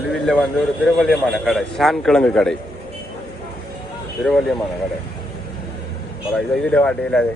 ஒளிவில்ல வந்து ஒரு பிரபல்யமான கடை. ஷான் கிழங்கு கடை. பிரபல்யமான கடை. பரவா, இது இதில் வாட்டையில் அது.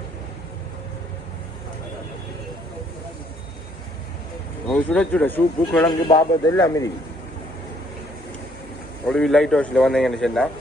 சுட சுட சூப்பு கிழங்கு பாபத்து எல்லாமே இருக்கு ஒளிவி லைட் ஹவுஸில் வந்தீங்கன்னு சொன்னால்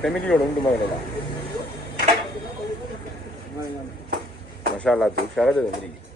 ஃபெமிலியோட உண்டு மகனே மசாலா தூள் சரது வந்துருக்கு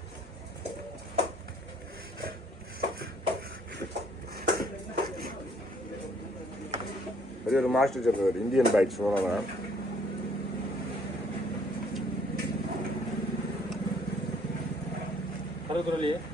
பெரிய ஒரு மாஸ்டர் செஃப் இந்தியன் பைட்ஸ் சொல்லலாம்.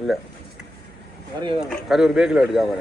இல்லை. கறி ஒரு பேக்கில் எடுக்காம?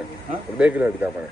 ஒரு பேக்கில் எடுக்காம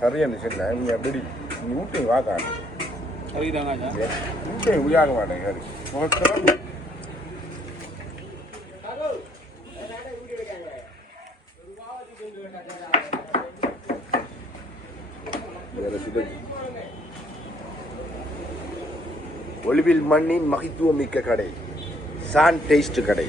கறி என்ன சரியில்லை நீங்கள் எப்படி நீங்கள் ஊட்டி வாக்கா. கறி தாங்க ஊட்டி உயாக மாட்டேன் ஒளிவில் மண்ணின் மகித்துவம் மிக்க கடை. சான் டேஸ்ட் கடை.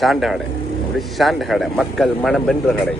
சாண்ட கடை அப்படி சாண்ட கடை மக்கள் மனம் வென்ற கடை.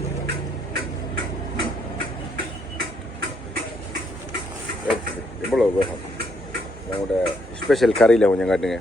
எவ்வளோ வேகம் உங்களோட ஸ்பெஷல் கறியில் கொஞ்சம் காட்டுங்க.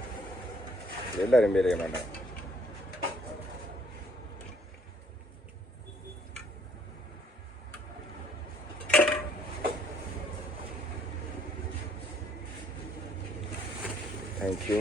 எல்லாரும் பேரையும் வேண்டாம் தேங்க்யூ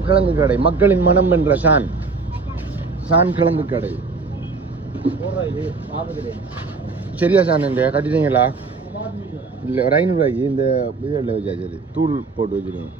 கிழங்கு கடை மக்களின் மனம் என்ற சான். சான் கிழங்கு கடை. சரியா சான் இந்த கட்டிட்டீங்களா? இல்லை ஒரு ஐநூறுரூவாய்க்கு இந்த இதில் வச்சா சரி தூள் போட்டு வச்சிருங்க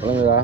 வழங்குதா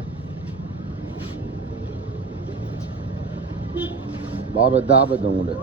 பாபத் ஆபத்து உங்களோட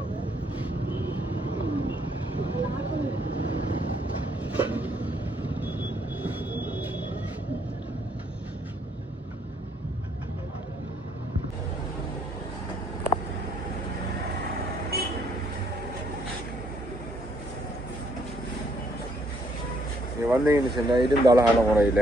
நீங்கள் வந்தீங்கன்னு சொன்னால் இருந்த அழகான முறையில்.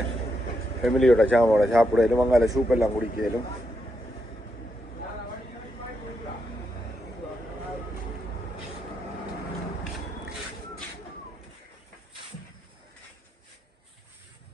ஃபெமிலியோட சாமோட சாப்பிடலும் அங்கால சூப் எல்லாம் குடிக்கலும்.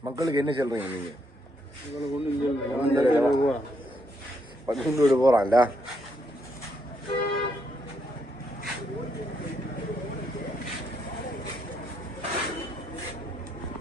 மக்களுக்கு என்ன சொல்றீங்க நீங்க? இவ்வளோ கொண்டு